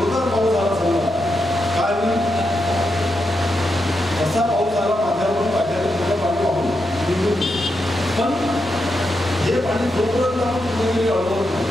जोरदार पाऊस झाला झाला काल कसा पाऊस झाला माझ्यावर माझ्यावर थोडं पाणी वाहून पण हे पाणी जोपर्यंत आपण कुठेतरी अडवत नाही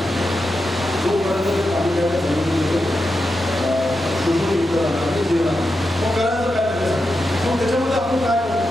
जोपर्यंत ते पाणी द्यायला सांगितलं शोधून घेतलं आणि देणार मग करायचं काय मग त्याच्यामध्ये आपण काय करतो?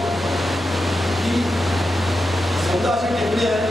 की समजा अशी टेकडी आहे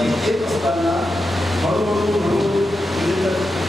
खाली येत असताना हळूहळू हळूहळू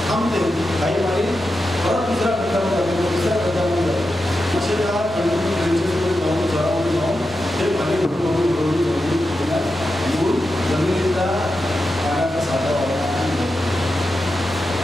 थांबते. काही मागे परत दुसऱ्या खड्ड्यामध्ये जाते. दुसऱ्या खड्ड्यामध्ये जाते. असे त्या कंटिन्यू ट्रेन्सेसमध्ये जाऊन जरामध्ये जाऊन ते पाणी हळूहळू हळूहळू हळूहळू पुण्यात येऊन जमिनीचा पाण्याचा साठा वाढला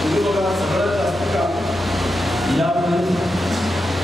तुम्ही बघा सगळ्यात जास्त काम यामध्ये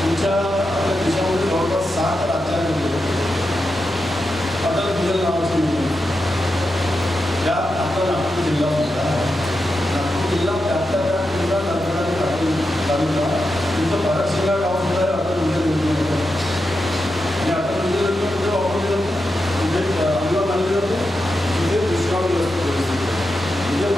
तुमच्या 那我们就要想办法，要解决这个问题。